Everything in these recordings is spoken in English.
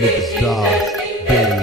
niggas die daily.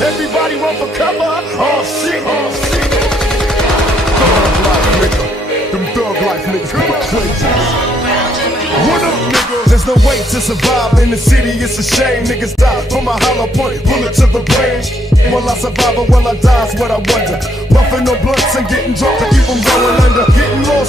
Everybody run for cover. Oh shit, oh shit. Thug life, nigga. Them thug life niggas be crazy. Run up, nigga. There's no way to survive in the city, it's a shame. Niggas die from a hollow point, bullet to the brain. Will I survive or will I die? Is what I wonder. Buffing on blunts and getting drunk to keep from going under. Getting more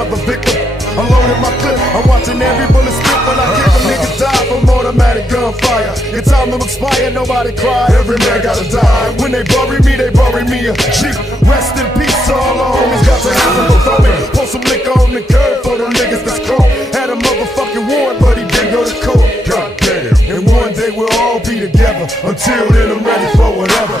another victim? I'm loading my clip, I'm watching every bullet spit when I kick them niggas die from automatic gunfire. Your time to expire, nobody cry. Every man gotta die. When they bury me, they bury me a G. Rest in peace, all the homies got to have them before me. Pour some liquor on the curb for them niggas that's cold. Had a motherfucking warrant, but he didn't go to court. God damn. And one day we'll all be together. Until then, I'm ready for whatever.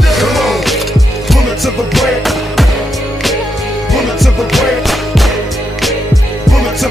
Come on, bullet to the brain. Bullet to the brain.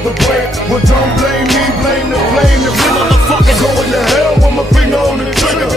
To the brain. Well, don't blame me, blame the flame. The motherfucker going to hell with my finger on the trigger.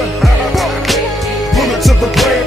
Bullet to the brain.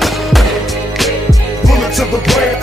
Bullet to the brain.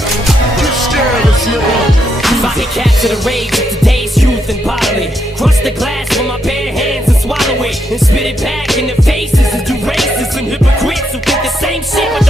You scandalous, nigga. Could capture the rage of today's youth and bottle crush the glass with my bare hands and swallow it, and spit it back in their faces and do racists and hypocrites who think the same shit.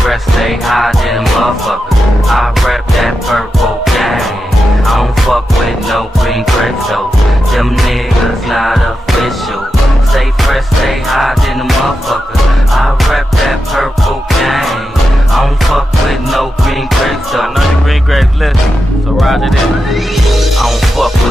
Stay fresh, stay high, then motherfucker. I rep that purple gang. I don't fuck with no green though. Them niggas not official. Stay fresh, stay high, then a motherfucker. I rep that purple gang. I don't fuck with no green grapes. I know the green grapes listen, so roger this.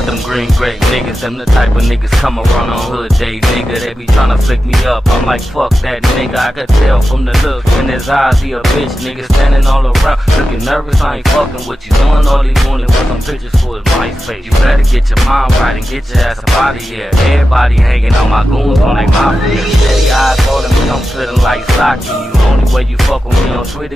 Them green grape niggas. Them the type of niggas come around on hood day, nigga. They be tryna flick me up. I'm like, fuck that nigga. I could tell from the look in his eyes he a bitch, nigga. Standing all around, looking nervous. I ain't fucking with you. Doing all he wanted was some pictures for his MySpace. You better get your mind right and get your ass out of here. Everybody hanging on my goons on they mafia. Steady eyes holding me, I'm feeling like Saki. You only way you fuck with me on Twitter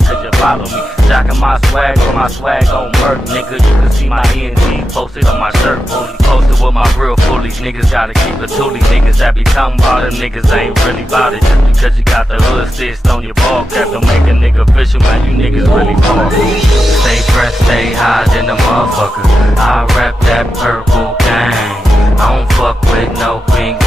cause you follow me. Jocking my swag or my swag on murk, nigga. You can see my ENT posted on my shirt. Fully posted with my real foolish niggas. Gotta keep it toolie niggas that be talking about them niggas ain't really about it. Just because you got the hood stitched on your ball cap don't make a nigga official, man. You niggas really far. Stay fresh, stay high than the motherfucker. I rep that purple gang. I don't fuck with no green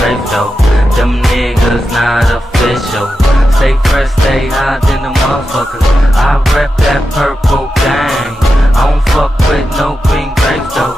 grapes though. Them niggas not official. Stay fresh, stay high than the motherfucker. I rep that purple gang. I don't fuck no green grapes though.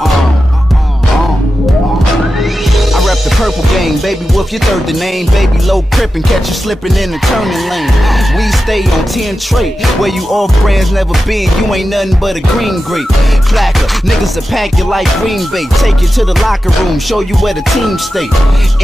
I rep the purple gang, baby wolf, your third the name. Baby low crip and catch you slipping in the turning lane. We stay on 10 trait, where you off brands never been. You ain't nothing but a green grape. Clacker, niggas will pack you like green bait. Take you to the locker room, show you where the team stay.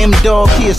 M dog here.